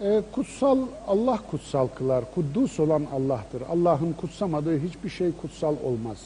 E, kutsal Allah kutsal kılar. Kuddus olan Allah'tır. Allah'ın kutsamadığı hiçbir şey kutsal olmaz.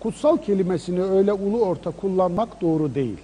Kutsal kelimesini öyle ulu orta kullanmak doğru değil.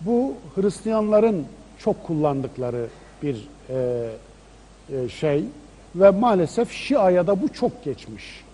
Bu Hristiyanların çok kullandıkları bir e, e, şey ve maalesef Şia'ya da bu çok geçmiş.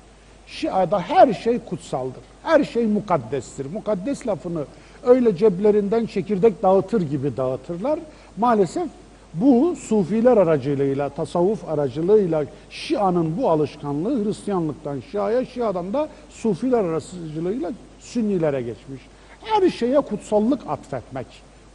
Şia'da her şey kutsaldır. Her şey mukaddestir. Mukaddes lafını öyle ceblerinden çekirdek dağıtır gibi dağıtırlar. Maalesef bu sufiler aracılığıyla, tasavvuf aracılığıyla Şia'nın bu alışkanlığı Hristiyanlıktan Şia'ya, Şia'dan da sufiler aracılığıyla Sünnilere geçmiş. Her şeye kutsallık atfetmek.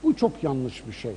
Bu çok yanlış bir şey.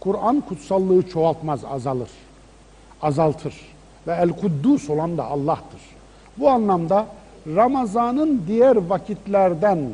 Kur'an kutsallığı çoğaltmaz, azalır. Azaltır. Ve el-Kuddus olan da Allah'tır. Bu anlamda Ramazan'ın diğer vakitlerden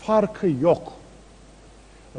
farkı yok.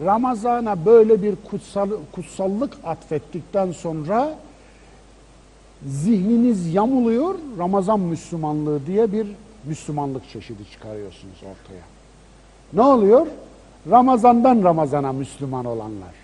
Ramazan'a böyle bir kutsal, kutsallık atfettikten sonra zihniniz yamuluyor, Ramazan Müslümanlığı diye bir Müslümanlık çeşidi çıkarıyorsunuz ortaya. Ne oluyor? Ramazandan Ramazana Müslüman olanlar.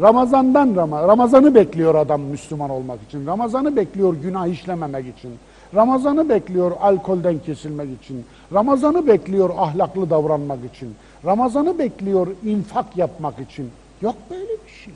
Ramazandan Rama, Ramazan'ı bekliyor adam Müslüman olmak için. Ramazan'ı bekliyor günah işlememek için. Ramazan'ı bekliyor alkolden kesilmek için. Ramazan'ı bekliyor ahlaklı davranmak için. Ramazan'ı bekliyor infak yapmak için. Yok böyle bir şey.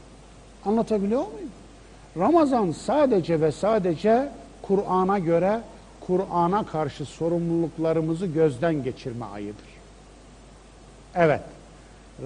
Anlatabiliyor muyum? Ramazan sadece ve sadece Kur'an'a göre Kur'an'a karşı sorumluluklarımızı gözden geçirme ayıdır. Evet.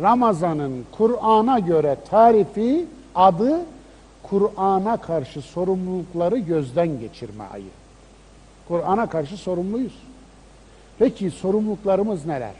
Ramazan'ın Kur'an'a göre tarifi, adı Kur'an'a karşı sorumlulukları gözden geçirme ayı. Kur'an'a karşı sorumluyuz. Peki sorumluluklarımız neler?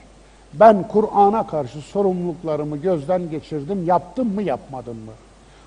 Ben Kur'an'a karşı sorumluluklarımı gözden geçirdim, yaptım mı yapmadım mı?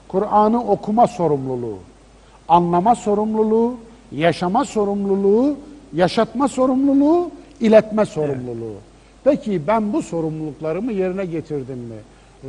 Kur'an'ı okuma sorumluluğu, anlama sorumluluğu, yaşama sorumluluğu, yaşatma sorumluluğu, iletme sorumluluğu. Peki ben bu sorumluluklarımı yerine getirdim mi?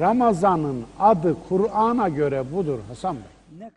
Ramazan'ın adı Kur'an'a göre budur Hasan Bey.